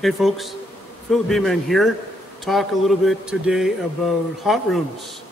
Hey folks, Phil the Beeman here. Talk a little bit today about hot rooms.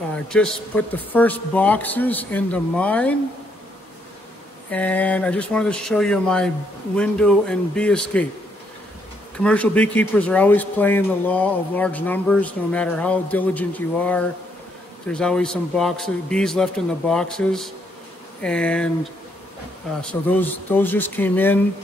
Uh, just put the first boxes into mine and I just wanted to show you my window and bee escape. Commercial beekeepers are always playing the law of large numbers, no matter how diligent you are. There's always some boxes, bees left in the boxes. And uh, so those, those just came in.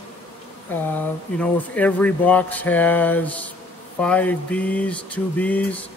Uh, you know, if every box has five bees, two bees,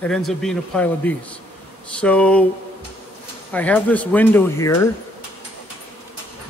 that ends up being a pile of bees. So I have this window here.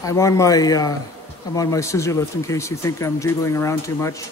I'm on my uh, I'm on my scissor lift in case you think I'm jiggling around too much.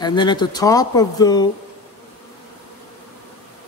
And then at the top of the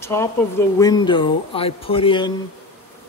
top of the window, I put in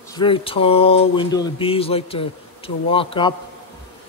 it's a very tall window. The bees like to, to walk up.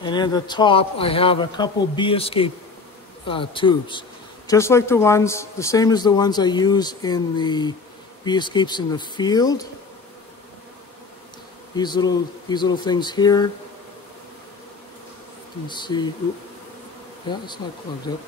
And at the top, I have a couple bee escape uh, tubes. Just like the ones, the same as the ones I use in the bee escapes in the field. These little, these little things here. You can see, yeah, it's not clogged up.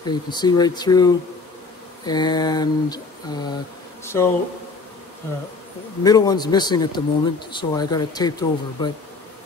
Okay, you can see right through. And uh, so, uh, middle one's missing at the moment, so I got it taped over. But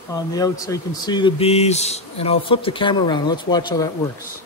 on the outside, you can see the bees, and I'll flip the camera around. Let's watch how that works.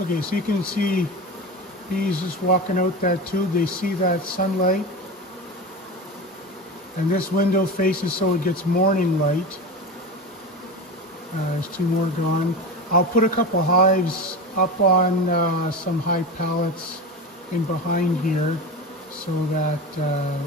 Okay, so you can see bees just walking out that tube. They see that sunlight. And this window faces so it gets morning light. Uh, there's two more gone. I'll put a couple hives up on uh, some high pallets in behind here so that uh,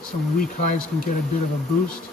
some weak hives can get a bit of a boost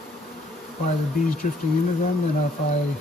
by the bees drifting into them. And if I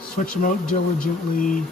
switch them out diligently,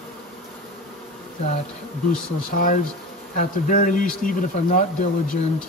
that boosts those hives. At the very least, even if I'm not diligent,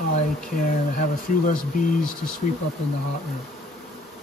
I can have a few less bees to sweep up in the hot room.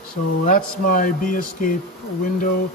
So that's my bee escape window.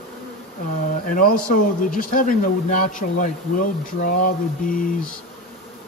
Uh, and also, the, just having the natural light will draw the bees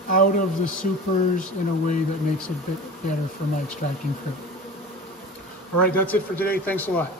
out of the supers in a way that makes it a bit better for my extracting fruit. All right, that's it for today. Thanks a lot.